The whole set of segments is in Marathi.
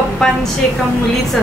पप्पांशी एका मुलीचं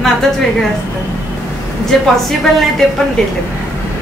नातंच वेगळं असतं. जे पॉसिबल नाही ते पण केले.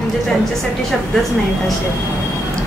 म्हणजे त्यांच्यासाठी शब्दच नाहीत असे.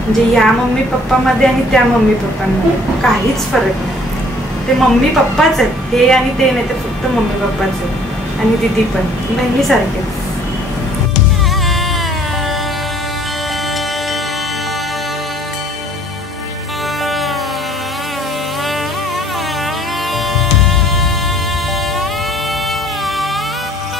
म्हणजे या मम्मी पप्पामध्ये आणि त्या मम्मी पप्पांमध्ये काहीच फरक नाही. ते मम्मी पप्पाच आहेत. हे आणि ते नाही ते फक्त मम्मी पप्पाच आहेत. आणि दिदी पण. बहिणीसारखेच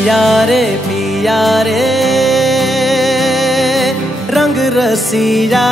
पिया रे पिया रे रंग रसिया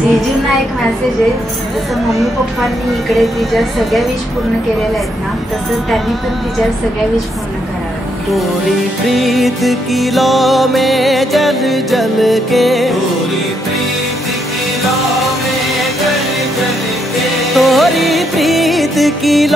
जीजूंना एक मेसेज आहे. जसं मम्मी पप्पांनी इकडे तिच्या सगळ्या विश पूर्ण केलेल्या आहेत ना तसं त्यांनी पण तिच्या सगळ्या विश पूर्ण कराव्या. तोरी प्रीत किलो में जल जल के। तोरी प्रीत किलो में जल जल के।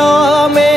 आ देख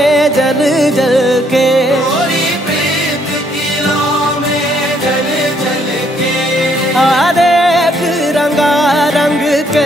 रंगा रंग के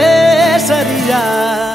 सरिया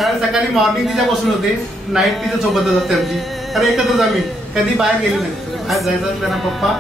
कारण सकाळी मॉर्निंग तिच्या बसून होते नाईट तिच्या सोबतच असते आमची. कारण एकत्रच आम्ही कधी बाहेर गेलो नाही. बाहेर जायचं असलं ना पप्पा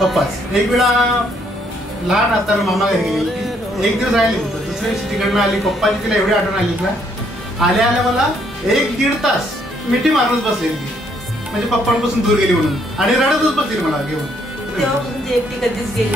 पप्पाच. एक वेळा लहान असताना मामा घरी गेली एक दिवस राहिली दुसऱ्या दिवशी तिकडनं आली. पप्पाची तिला एवढी आठवण आली ना. आल्या आल्या मला एक दीड तास मिठी मारूनच बसलेली ती म्हणजे पप्पांपासून दूर गेली म्हणून. आणि रडतच बसली मला घेऊन. तेव्हापासून ती एकटी कधीच गेली.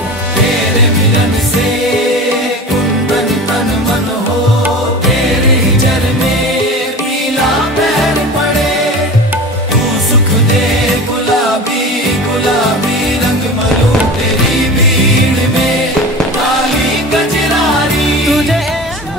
तुझे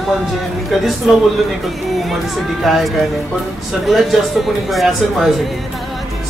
म्हणजे मी कधीच तुला बोललो नाही का तू माझ्यासाठी काय काय नाही पण सगळ्यात जास्त कोणी काय असेल माझ्यासाठी.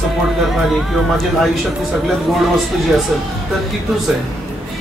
सपोर्ट करणारी किंवा माझ्या आयुष्यातली सगळ्यात गोड वस्तू जी असेल तर ती तूच आहे.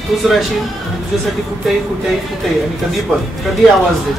तूच राहशील आणि तुझ्यासाठी कुठेही कुठेही कुठेही आणि कधी पण कधी आवाज दे.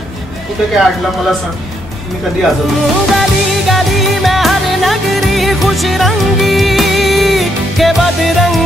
कुठे काय आडला मला सांग. मी कधी आजर गली खुश रंगी के बदरंगी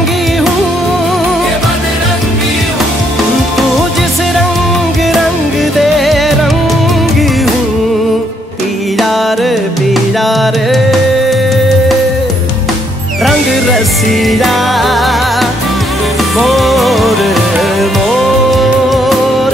मोर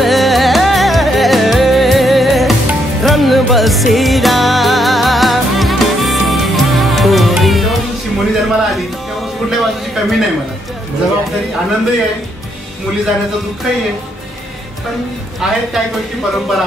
रन बसिया तोरी जेव्हापासून शिमोनी जन्माला आली. तेव्हा कुठल्याही बाजूची कमी नाही मला. जबाबदारी आनंदही आहे मुली जाण्याचं दुःखही आहे पण आहेत काही गोष्टी परंपरा.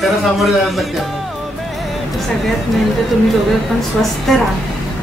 त्यांना सामोरे जायला लागते. सगळ्यात मेन तर तुम्ही दोघं पण स्वस्थ राहा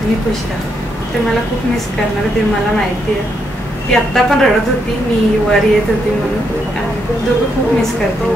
आणि खुश राहा. ते मला खूप मिस करणार ते मला माहिती आहे ती आत्ता पण रडत होती मी वर येत होती म्हणून आणि दोघं खूप मिस करते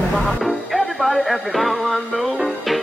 Everybody asked me how I know.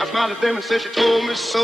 I smiled at them and said she told me so.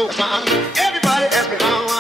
Everybody asked me how I